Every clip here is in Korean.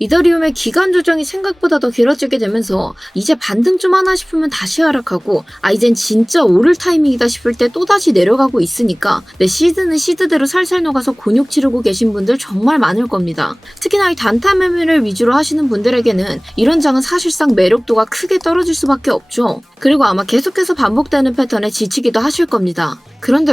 이더리움의 기간 조정이 생각보다 더 길어지게 되면서 이제 반등 좀 하나 싶으면 다시 하락하고 아 이젠 진짜 오를 타이밍이다 싶을 때 또다시 내려가고 있으니까 내 시드는 시드대로 살살 녹아서 곤욕 치르고 계신 분들 정말 많을 겁니다. 특히나 이 단타 매매를 위주로 하시는 분들에게는 이런 장은 사실상 매력도가 크게 떨어질 수밖에 없죠. 그리고 아마 계속해서 반복되는 패턴에 지치기도 하실 겁니다. 그런데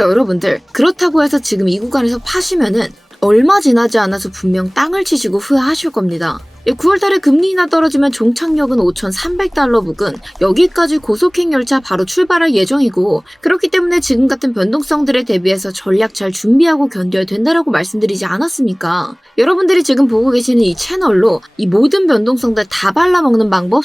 여러분들 그렇다고 해서 지금 이 구간에서 파시면은 얼마 지나지 않아서 분명 땅을 치시고 후회하실 겁니다. 9월달에 금리 인하 떨어지면 종착역은 5,300달러 부근 여기까지 고속행 열차 바로 출발할 예정이고 그렇기 때문에 지금 같은 변동성들에 대비해서 전략 잘 준비하고 견뎌야 된다라고 말씀드리지 않았습니까? 여러분들이 지금 보고 계시는 이 채널로 이 모든 변동성들 다 발라먹는 방법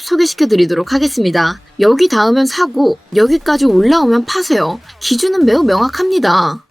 소개시켜 드리도록 하겠습니다. 여기 닿으면 사고 여기까지 올라오면 파세요. 기준은 매우 명확합니다.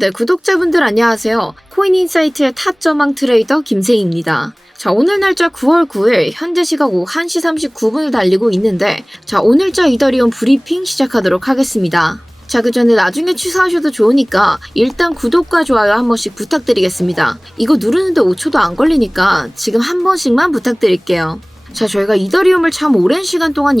네, 구독자분들 안녕하세요. 코인인사이트의 타점왕 트레이더 김세희입니다. 자, 오늘 날짜 9월 9일, 현재 시각 오후 1시 39분을 달리고 있는데, 자, 오늘자 이더리움 브리핑 시작하도록 하겠습니다. 자, 그 전에 나중에 취소하셔도 좋으니까, 일단 구독과 좋아요 한 번씩 부탁드리겠습니다. 이거 누르는데 5초도 안 걸리니까, 지금 한 번씩만 부탁드릴게요. 자, 저희가 이더리움을 참 오랜 시간 동안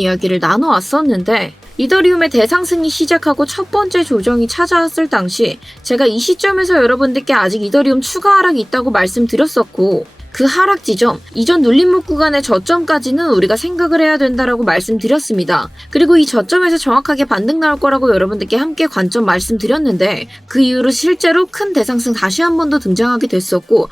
이야기를 나눠왔었는데, 이더리움의 대상승이 시작하고 첫 번째 조정이 찾아왔을 당시 제가 이 시점에서 여러분들께 아직 이더리움 추가 하락이 있다고 말씀드렸었고 그 하락 지점, 이전 눌림목 구간의 저점까지는 우리가 생각을 해야 된다라고 말씀드렸습니다. 그리고 이 저점에서 정확하게 반등 나올 거라고 여러분들께 함께 관점 말씀드렸는데 그 이후로 실제로 큰 대상승 다시 한 번 더 등장하게 됐었고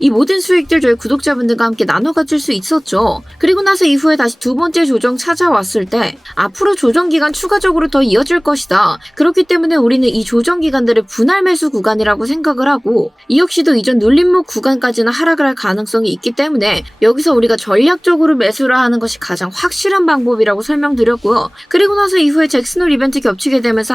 이 모든 수익들 저희 구독자분들과 함께 나눠 가질 수 있었죠. 그리고 나서 이후에 다시 두 번째 조정 찾아왔을 때 앞으로 조정 기간 추가적으로 더 이어질 것이다. 그렇기 때문에 우리는 이 조정 기간들을 분할 매수 구간이라고 생각을 하고 이 역시도 이전 눌림목 구간까지는 하락을 할 가능성이 있기 때문에 여기서 우리가 전략적으로 매수를 하는 것이 가장 확실한 방법이라고 설명드렸고요. 그리고 나서 이후에 잭슨홀 이벤트 겹치게 되면서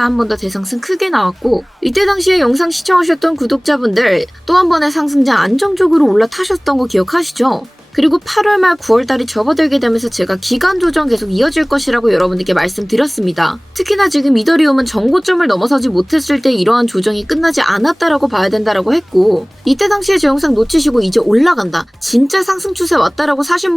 한 번 더 대상승 크게 나왔고 이때 당시에 영상 시청하셨던 구독자분들 또 한 번의 상승장 안정적으로 올라타셨던 거 기억하시죠? 그리고 8월 말 9월 달이 접어들게 되면서 제가 기간 조정 계속 이어질 것이라고 여러분들께 말씀드렸습니다. 특히나 지금 이더리움은 정고점을 넘어서지 못했을 때 이러한 조정이 끝나지 않았다라고 봐야 된다라고 했고 이때 당시에 제 영상 놓치시고 이제 올라간다. 진짜 상승 추세 왔다라고 사신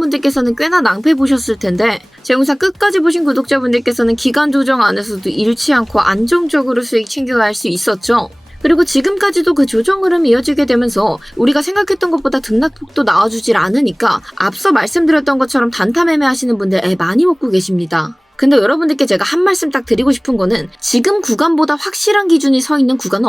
분들께서는 꽤나 낭패 보셨을 텐데 제 영상 끝까지 보신 구독자분들께서는 기간 조정 안에서도 잃지 않고 안정적으로 수익 챙겨갈 수 있었죠. 그리고 지금까지도 그 조정 흐름이 이어지게 되면서 우리가 생각했던 것보다 등락폭도 나와주질 않으니까 앞서 말씀드렸던 것처럼 단타 매매 하시는 분들 애 많이 먹고 계십니다. 근데 여러분들께 제가 한 말씀 딱 드리고 싶은 거는 지금 구간보다 확실한 기준이 서 있는 구간은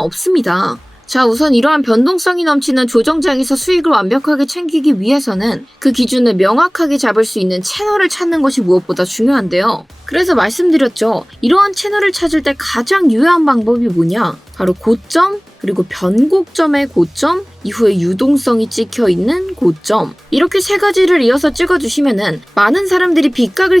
없습니다. 자, 우선 이러한 변동성이 넘치는 조정장에서 수익을 완벽하게 챙기기 위해서는 그 기준을 명확하게 잡을 수 있는 채널을 찾는 것이 무엇보다 중요한데요. 그래서 말씀드렸죠. 이러한 채널을 찾을 때 가장 유효한 방법이 뭐냐? 바로 고점, 그리고 변곡점의 고점, 이후에 유동성이 찍혀 있는 고점. 이렇게 세 가지를 이어서 찍어주시면은 많은 사람들이 빗각을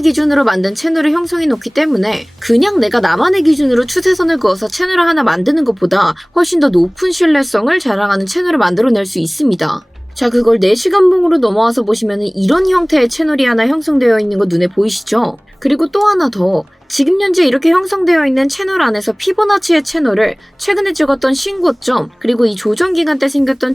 기준으로 만든 채널을 형성해 놓기 때문에 그냥 내가 나만의 기준으로 추세선을 그어서 채널을 하나 만드는 것보다 훨씬 더 높은 신뢰성을 자랑하는 채널을 만들어낼 수 있습니다. 자, 그걸 4시간봉으로 넘어와서 보시면은 이런 형태의 채널이 하나 형성되어 있는 거 눈에 보이시죠? 그리고 또 하나 더. 지금 현재 이렇게 형성되어 있는 채널 안에서 피보나치의 채널을 최근에 찍었던 신고점, 그리고 이 조정 기간 때 생겼던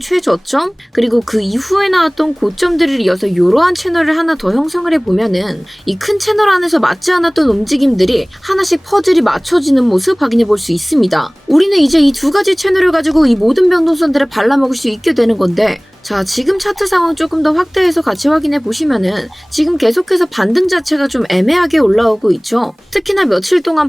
최저점, 그리고 그 이후에 나왔던 고점들을 이어서 이러한 채널을 하나 더 형성을 해보면은 이 큰 채널 안에서 맞지 않았던 움직임들이 하나씩 퍼즐이 맞춰지는 모습 확인해 볼 수 있습니다. 우리는 이제 이 두 가지 채널을 가지고 이 모든 변동선들을 발라먹을 수 있게 되는 건데 자, 지금 차트 상황 조금 더 확대해서 같이 확인해 보시면은 지금 계속해서 반등 자체가 좀 애매하게 올라오고 있죠. 특히나 며칠 동안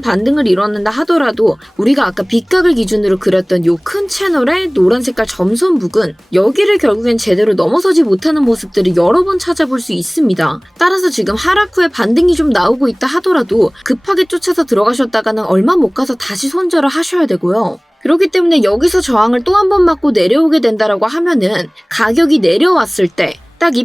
반등을 이뤘는다 하더라도 우리가 아까 빗각을 기준으로 그렸던 요 큰 채널의 노란 색깔 점선 부근 여기를 결국엔 제대로 넘어서지 못하는 모습들을 여러 번 찾아볼 수 있습니다. 따라서 지금 하락 후에 반등이 좀 나오고 있다 하더라도 급하게 쫓아서 들어가셨다가는 얼마 못 가서 다시 손절을 하셔야 되고요. 그렇기 때문에 여기서 저항을 또 한 번 맞고 내려오게 된다라고 하면은 가격이 내려왔을 때 딱 이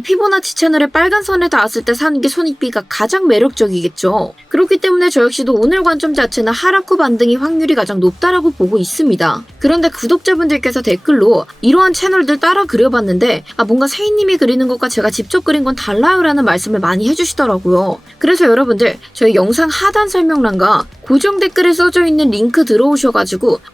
피보나치 채널의 빨간 선에 닿았을 때 사는 게 손익비가 가장 매력적이겠죠. 그렇기 때문에 저 역시도 오늘 관점 자체는 하락 후 반등이 확률이 가장 높다라고 보고 있습니다. 그런데 구독자분들께서 댓글로 이러한 채널들 따라 그려봤는데 아 뭔가 세희님이 그리는 것과 제가 직접 그린 건 달라요라는 말씀을 많이 해주시더라고요. 그래서 여러분들 저희 영상 하단 설명란과 고정 댓글에 써져 있는 링크 들어오셔가지고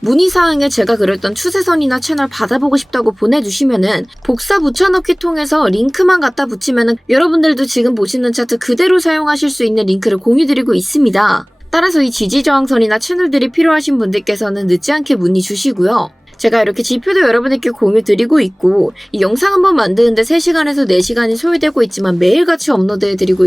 문의사항에 제가 그렸던 추세선이나 채널 받아보고 싶다고 보내주시면은 복사 붙여넣기 통해서 링크 만 갖다 붙이면은 여러분들도 지금 보시는 차트 그대로 사용하실 수 있는 링크를 공유드리고 있습니다. 따라서 이 지지 저항선이나 채널들이 필요하신 분들께서는 늦지 않게 문의 주시고요. 제가 이렇게 지표도 여러분들께 공유 드리고 있고 이 영상 한번 만드는데 3시간에서 4시간이 소요되고 있지만 매일같이 업로드해 드리고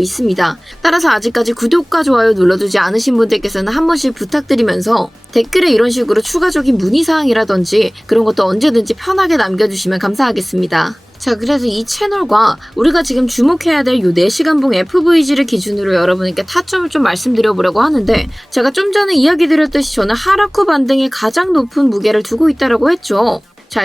있습니다. 따라서 아직까지 구독과 좋아요 눌러주지 않으신 분들께서는 한 번씩 부탁드리면서 댓글에 이런 식으로 추가적인 문의사항이라든지 그런 것도 언제든지 편하게 남겨주시면 감사하겠습니다. 자, 그래서 이 채널과 우리가 지금 주목해야 될 요 4시간 봉 FVG를 기준으로 여러분께 타점을 좀 말씀드려보려고 하는데, 제가 좀 전에 이야기 드렸듯이 저는 하락 후 반등에 가장 높은 무게를 두고 있다라고 했죠. 자,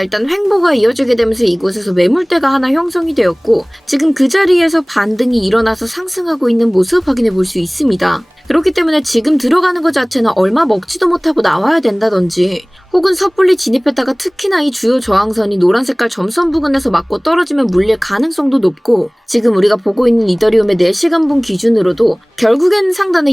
일단 횡보가 이어지게 되면서 이곳에서 매물대가 하나 형성이 되었고, 지금 그 자리에서 반등이 일어나서 상승하고 있는 모습 확인해 볼 수 있습니다. 그렇기 때문에 지금 들어가는 것 자체는 얼마 먹지도 못하고 나와야 된다든지 혹은 섣불리 진입했다가 특히나 이 주요 저항선이 노란 색깔 점선 부근에서 맞고 떨어지면 물릴 가능성도 높고 지금 우리가 보고 있는 이더리움의 4시간분 기준으로도 결국엔 상단에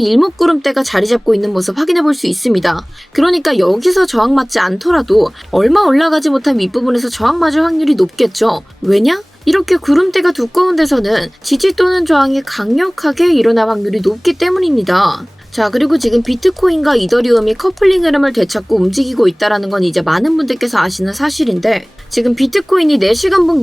일목구름대가 자리 잡고 있는 모습 확인해 볼 수 있습니다. 그러니까 여기서 저항 맞지 않더라도 얼마 올라가지 못한 윗부분에서 저항 맞을 확률이 높겠죠. 왜냐? 이렇게 구름대가 두꺼운 데서는 지지 또는 저항이 강력하게 일어날 확률이 높기 때문입니다. 자, 그리고 지금 비트코인과 이더리움이 커플링 흐름을 되찾고 움직이고 있다는 건 이제 많은 분들께서 아시는 사실인데, 지금 비트코인이 4시간분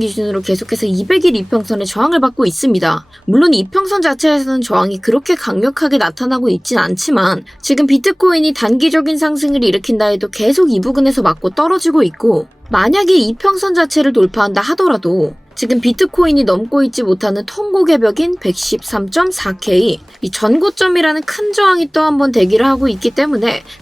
기준으로 계속해서 200일 이평선의 저항을 받고 있습니다. 물론 이평선 자체에서는 저항이 그렇게 강력하게 나타나고 있진 않지만, 지금 비트코인이 단기적인 상승을 일으킨다 해도 계속 이 부근에서 맞고 떨어지고 있고, 만약에 이평선 자체를 돌파한다 하더라도 지금 비트코인이 넘고 있지 못하는 통고 개벽인 113.4K 이 전고점이라는 큰 저항이 또 한 번 대기를 하고 있기 때문에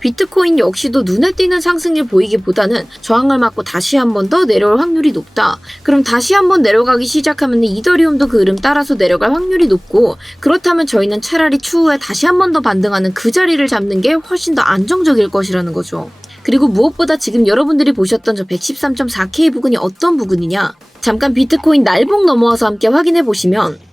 비트코인 역시도 눈에 띄는 상승을 보이기보다는 저항을 맞고 다시 한 번 더 내려올 확률이 높다. 그럼 다시 한 번 내려가기 시작하면 이더리움도 그 흐름 따라서 내려갈 확률이 높고 그렇다면 저희는 차라리 추후에 다시 한 번 더 반등하는 그 자리를 잡는 게 훨씬 더 안정적일 것이라는 거죠. 그리고 무엇보다 지금 여러분들이 보셨던 저 113.4K 부근이 어떤 부근이냐? 잠깐 비트코인 날봉 넘어와서 함께 확인해 보시면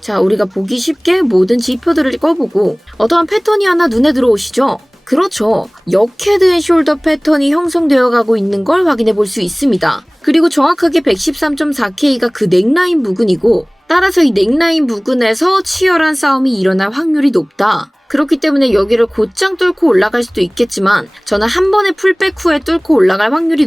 자, 우리가 보기 쉽게 모든 지표들을 꺼보고 어떠한 패턴이 하나 눈에 들어오시죠? 그렇죠. 역헤드 앤 숄더 패턴이 형성되어 가고 있는 걸 확인해 볼 수 있습니다. 그리고 정확하게 113.4K가 그 넥라인 부근이고 따라서 이 넥라인 부근에서 치열한 싸움이 일어날 확률이 높다. 그렇기 때문에 여기를 곧장 뚫고 올라갈 수도 있겠지만 저는 한 번에 풀백 후에 뚫고 올라갈 확률이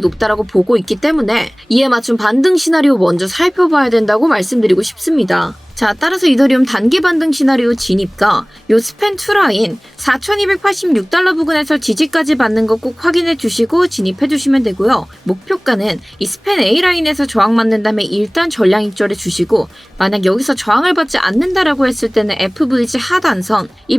높다라고 보고 있기 때문에 이에 맞춘 반등 시나리오 먼저 살펴봐야 된다고 말씀드리고 싶습니다. 자, 따라서 이더리움 단기 반등 시나리오 진입과 요 스팬 투라인 4,286달러 부근에서 지지까지 받는 거 꼭 확인해 주시고 진입해 주시면 되고요. 목표가는 이 스팬 A라인에서 저항 맞는 다음에 일단 전량 입절해 주시고 만약 여기서 저항을 받지 않는다라고 했을 때는 FVG 하단선 이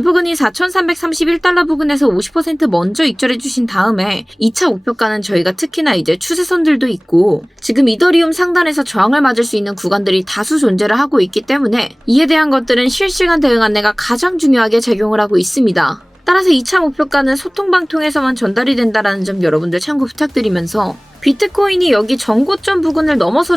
부분이 4,331달러 부근에서 50% 먼저 입절해 주신 다음에 2차 목표가는 저희가 특히나 이제 추세선들도 있고 지금 이더리움 상단에서 저항을 맞을 수 있는 구간들이 다수 존재를 하고 있기 때문에 이에 대한 것들은 실시간 대응 안내가 가장 중요하게 작용을 하고 있습니다. 따라서 2차 목표가는 소통방 통해서만 전달이 된다라는 점 여러분들 참고 부탁드리면서 비트코인이 여기 전고점 부근을 넘어서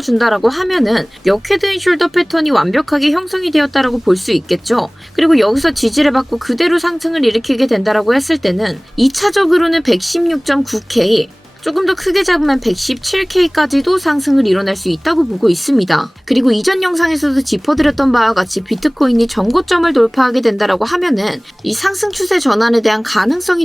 준다라고 하면은 역헤드인 숄더 패턴이 완벽하게 형성이 되었다라고 볼 수 있겠죠. 그리고 여기서 지지를 받고 그대로 상승을 일으키게 된다라고 했을 때는 2차적으로는 116.9K 조금 더 크게 잡으면 117K까지도 상승을 이뤄낼 수 있다고 보고 있습니다. 그리고 이전 영상에서도 짚어드렸던 바와 같이 비트코인이 전고점을 돌파하게 된다라고 하면은 이 상승 추세 전환에 대한 가능성이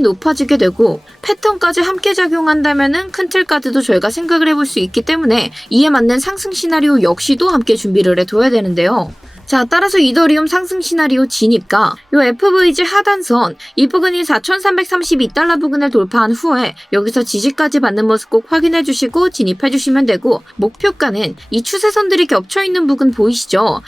높아지게 되고 패턴까지 함께 작용한다면은 큰 틀까지도 저희가 생각을 해볼 수 있기 때문에 이에 맞는 상승 시나리오 역시도 함께 준비를 해둬야 되는데요. 자, 따라서 이더리움 상승 시나리오 진입가 요 FVG 하단선 이 부근이 4,332달러 부근을 돌파한 후에 여기서 지지까지 받는 모습 꼭 확인해 주시고 진입해 주시면 되고 목표가는 이 추세선들이 겹쳐 있는 부근 보이시죠?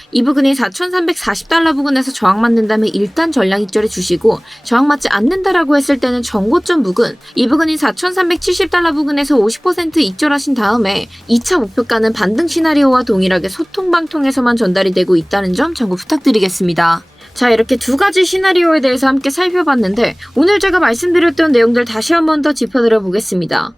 이 부근이 4,340달러 부근에서 저항 맞는다면 일단 전량 입절해 주시고 저항 맞지 않는다라고 했을 때는 정고점 부근 이 부근이 4,370달러 부근에서 50% 입절하신 다음에 2차 목표가는 반등 시나리오와 동일하게 소통방통에서만 전달이 되고 있다는 점 참고 부탁드리겠습니다. 자, 이렇게 두 가지 시나리오에 대해서 함께 살펴봤는데, 오늘 제가 말씀드렸던 내용들 다시 한번 더 짚어드려 보겠습니다.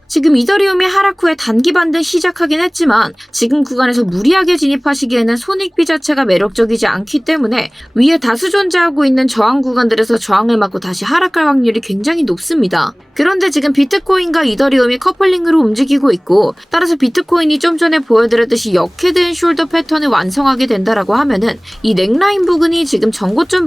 지금 이더리움이 하락 후에 단기 반등 시작하긴 했지만, 지금 구간에서 무리하게 진입하시기에는 손익비 자체가 매력적이지 않기 때문에, 위에 다수 존재하고 있는 저항 구간들에서 저항을 맞고 다시 하락할 확률이 굉장히 높습니다. 그런데 지금 비트코인과 이더리움이 커플링으로 움직이고 있고, 따라서 비트코인이 좀 전에 보여드렸듯이 역헤드앤 숄더 패턴을 완성하게 된다라고 하면은, 이 넥라인 부근이 지금 정고 점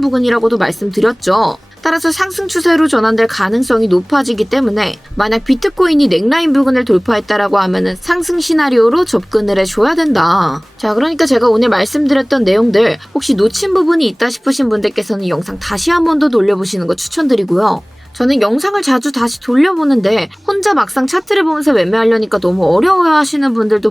부근이라고도 말씀드렸죠. 따라서 상승 추세로 전환될 가능성이 높아지기 때문에 만약 비트코인이 넥라인 부근을 돌파했다라고 하면은 상승 시나리오로 접근을 해줘야 된다. 자, 그러니까 제가 오늘 말씀드렸던 내용들 혹시 놓친 부분이 있다 싶으신 분들께서는 영상 다시 한 번 더 돌려보시는 거 추천드리고요. 저는 영상을 자주 다시 돌려보는데 혼자 막상 차트를 보면서 매매하려니까 너무 어려워 하시는 분들도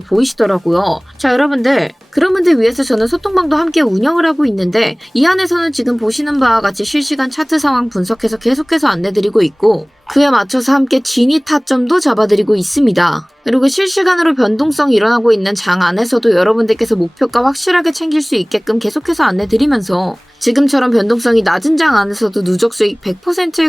보이시더라고요. 자 여러분들 그런 분들 위해서 저는 소통방도 함께 운영을 하고 있는데 이 안에서는 지금 보시는 바와 같이 실시간 차트 상황 분석해서 계속해서 안내드리고 있고 그에 맞춰서 함께 진입 타점도 잡아드리고 있습니다. 그리고 실시간으로 변동성이 일어나고 있는 장 안에서도 여러분들께서 목표가 확실하게 챙길 수 있게끔 계속해서 안내드리면서 지금처럼 변동성이 낮은 장 안에서도 누적 수익 100%에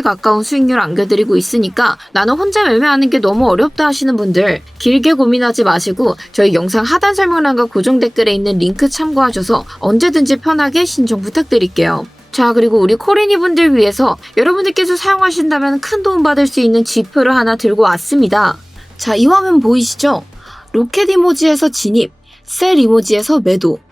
가까운 수익률 안겨드리고 있으니까 나는 혼자 매매하는 게 너무 어렵다 하시는 분들 길게 고민하지 마시고 저희 영상 하단 설명란과 고정 댓글에 있는 링크 참고하셔서 언제든지 편하게 신청 부탁드릴게요. 자, 그리고 우리 코리니 분들 위해서 여러분들께서 사용하신다면 큰 도움 받을 수 있는 지표를 하나 들고 왔습니다. 자, 이 화면 보이시죠? 로켓 이모지에서 진입, 셀 이모지에서 매도.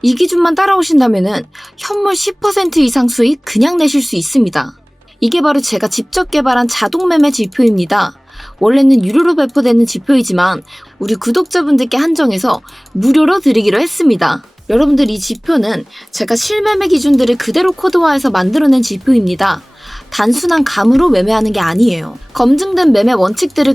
이 기준만 따라오신다면은 현물 10% 이상 수익 그냥 내실 수 있습니다. 이게 바로 제가 직접 개발한 자동 매매 지표입니다. 원래는 유료로 배포되는 지표이지만 우리 구독자분들께 한정해서 무료로 드리기로 했습니다. 여러분들 이 지표는 제가 실매매 기준들을 그대로 코드화해서 만들어낸 지표입니다. 단순한 감으로 매매하는 게 아니에요. 검증된 매매 원칙들을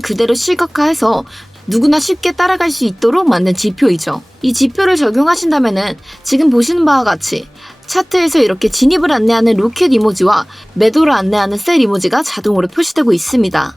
그대로 실각화해서 누구나 쉽게 따라갈 수 있도록 만든 지표이죠. 이 지표를 적용하신다면은 지금 보시는 바와 같이 차트에서 이렇게 진입을 안내하는 로켓 이모지와 매도를 안내하는 셀 이모지가 자동으로 표시되고 있습니다.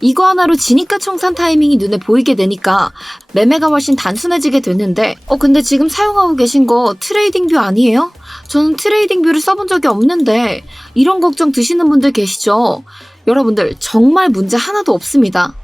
이거 하나로 진입가 청산 타이밍이 눈에 보이게 되니까 매매가 훨씬 단순해지게 됐는데 어 근데 지금 사용하고 계신 거 트레이딩 뷰 아니에요? 저는 트레이딩 뷰를 써본 적이 없는데 이런 걱정 드시는 분들 계시죠? 여러분들 정말 문제 하나도 없습니다.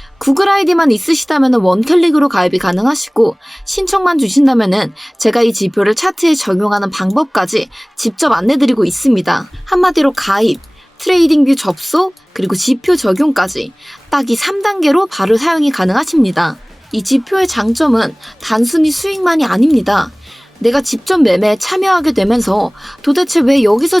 구글 아이디만 있으시다면 원클릭으로 가입이 가능하시고 신청만 주신다면 제가 이 지표를 차트에 적용하는 방법까지 직접 안내드리고 있습니다. 한마디로 가입, 트레이딩 뷰 접속, 그리고 지표 적용까지 딱 이 3단계로 바로 사용이 가능하십니다. 이 지표의 장점은 단순히 수익만이 아닙니다. 내가 직접 매매에 참여하게 되면서 도대체 왜 여기서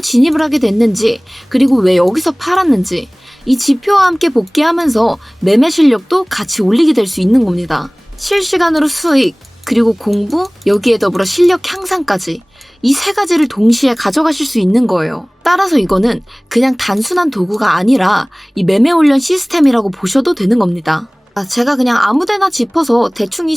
진입을 하게 됐는지, 그리고 왜 여기서 팔았는지, 이 지표와 함께 복귀하면서 매매 실력도 같이 올리게 될 수 있는 겁니다. 실시간으로 수익, 그리고 공부, 여기에 더불어 실력 향상까지 이 세 가지를 동시에 가져가실 수 있는 거예요. 따라서 이거는 그냥 단순한 도구가 아니라 이 매매 훈련 시스템이라고 보셔도 되는 겁니다. 아, 제가 그냥 아무데나 짚어서 대충 이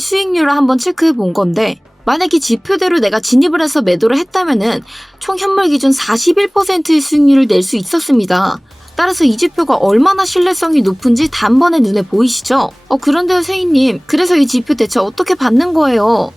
수익률을 한번 체크해 본 건데 만약에 지표대로 내가 진입을 해서 매도를 했다면은 총 현물 기준 41%의 수익률을 낼 수 있었습니다. 따라서 이 지표가 얼마나 신뢰성이 높은지 단번에 눈에 보이시죠? 어, 그런데요, 세희님. 그래서 이 지표 대체 어떻게 받는 거예요?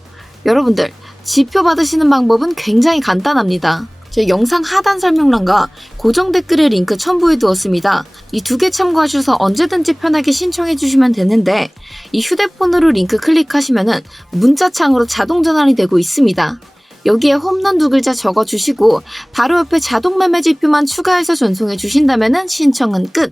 여러분들, 지표 받으시는 방법은 굉장히 간단합니다. 제 영상 하단 설명란과 고정 댓글에 링크 첨부해 두었습니다. 이 두 개 참고하셔서 언제든지 편하게 신청해 주시면 되는데 이 휴대폰으로 링크 클릭하시면은 문자창으로 자동 전환이 되고 있습니다. 여기에 홈런 두 글자 적어 주시고 바로 옆에 자동 매매 지표만 추가해서 전송해 주신다면은 신청은 끝.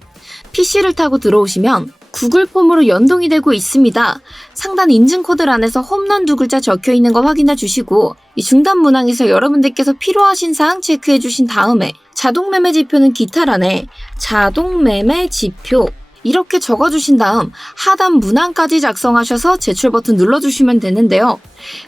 PC를 타고 들어오시면 구글 폼으로 연동이 되고 있습니다. 상단 인증 코드란에서 홈런 두 글자 적혀 있는 거 확인해 주시고 이 중단 문항에서 여러분들께서 필요하신 사항 체크해 주신 다음에 자동 매매 지표는 기타란에 자동 매매 지표 이렇게 적어주신 다음 하단 문항까지 작성하셔서 제출 버튼 눌러주시면 되는데요.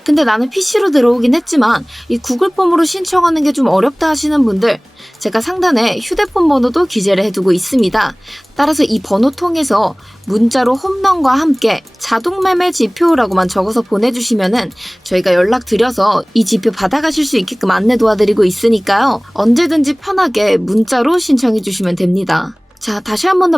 근데 나는 PC로 들어오긴 했지만 이 구글 폼으로 신청하는 게 좀 어렵다 하시는 분들 제가 상단에 휴대폰 번호도 기재를 해두고 있습니다. 따라서 이 번호 통해서 문자로 홈런과 함께 자동 매매 지표라고만 적어서 보내주시면은 저희가 연락드려서 이 지표 받아가실 수 있게끔 안내 도와드리고 있으니까요. 언제든지 편하게 문자로 신청해 주시면 됩니다. 자, 다시 한 번 더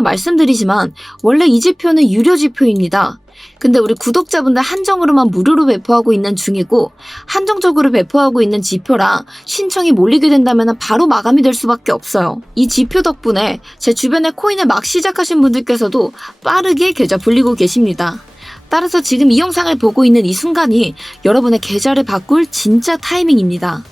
말씀드리지만 원래 이 지표는 유료 지표입니다. 근데 우리 구독자분들 한정으로만 무료로 배포하고 있는 중이고 한정적으로 배포하고 있는 지표라 신청이 몰리게 된다면 바로 마감이 될 수밖에 없어요. 이 지표 덕분에 제 주변에 코인을 막 시작하신 분들께서도 빠르게 계좌 불리고 계십니다. 따라서 지금 이 영상을 보고 있는 이 순간이 여러분의 계좌를 바꿀 진짜 타이밍입니다.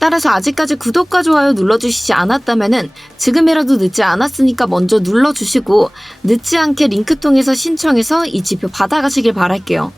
따라서 아직까지 구독과 좋아요 눌러주시지 않았다면은 지금이라도 늦지 않았으니까 먼저 눌러주시고 늦지 않게 링크 통해서 신청해서 이 지표 받아가시길 바랄게요.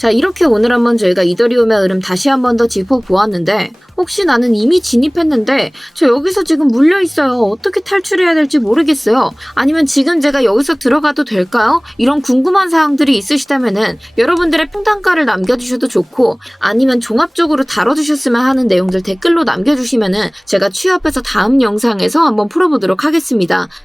자, 이렇게 오늘 한번 저희가 이더리움의 흐름 다시 한번 더 짚어보았는데, 혹시 나는 이미 진입했는데, 저 여기서 지금 물려있어요. 어떻게 탈출해야 될지 모르겠어요. 아니면 지금 제가 여기서 들어가도 될까요? 이런 궁금한 사항들이 있으시다면은, 여러분들의 평단가를 남겨주셔도 좋고, 아니면 종합적으로 다뤄주셨으면 하는 내용들 댓글로 남겨주시면은, 제가 취합해서 다음 영상에서 한번 풀어보도록 하겠습니다.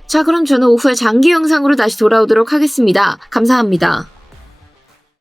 자, 그럼 저는 오후에 장기 영상으로 다시 돌아오도록 하겠습니다. 감사합니다.